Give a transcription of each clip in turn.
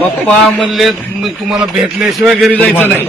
पप्पा म्हणले मी तुम्हाला भेटल्याशिवाय घरी जायचं नाही.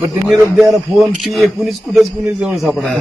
पण ते निरोप द्यायला फोन पी कुणीच कुठेच कुणी जवळ सापडा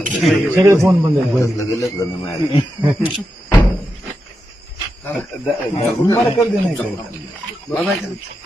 सगळे फोन बंद नाही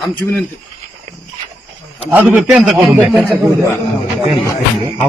आमची विनंती. अगोदर त्यांचा करून.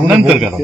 नंतर करा.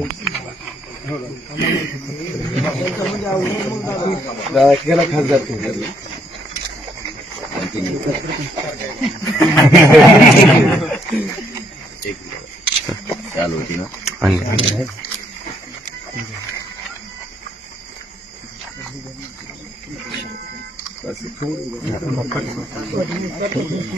दा- केला खासदार तो.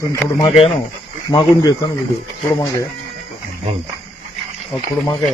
पण थोडं मागे आहे ना हो. मागून घ्यायचा ना व्हिडिओ थोडं मागे आहे. ಕುಡುಮಾಗೆ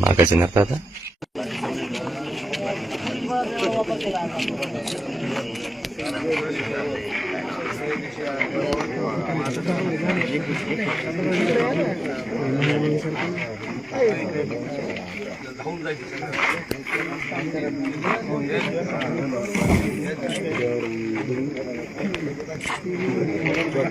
ಮಾಗಜಿನ ಅದ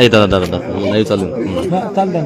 এই দাদা দাদা দাদা এই চালু চালবেন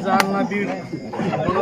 जालना बीड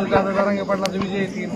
दादा रंगे पडला विजय येतील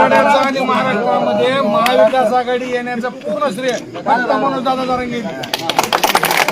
मराठवाड्याचा आणि महाराष्ट्रामध्ये महाविकास आघाडी येण्याचं पूर्ण श्रेय फक्त म्हणून दादा जरांगे येतील.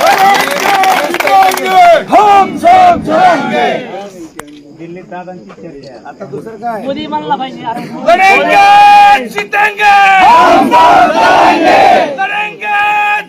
मोदी म्हणला पाहिजे अरे लढेंगे, जीतेंगे. लढेंगे,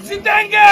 जीतेंगे.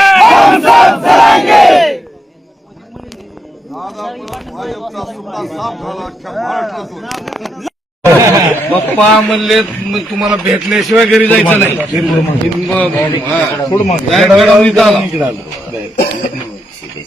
पप्पा म्हणले तुम्हाला भेटल्याशिवाय घरी जायचं नाही.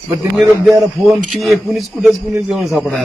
पण ते निरोप द्यायला फोन पी कुणीच कुठेच कुणी जवळ सापडा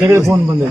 सगळे फोन बंद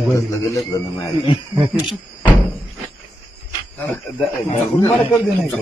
दे नाही का?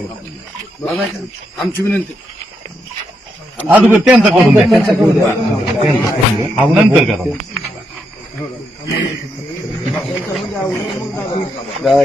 की, आमची विनंती. अगोदर त्यांचा करून द्या. नंतर करा.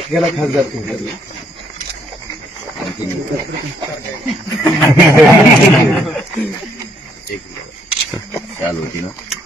केला खासदार तो.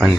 आणि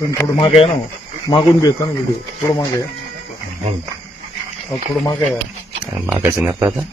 पण थोडं मागे आहे ना हो. मागून घ्यायचा ना व्हिडिओ थोडं मागे आहे अहो, थोडं मागे आहे માગજ નતા હતા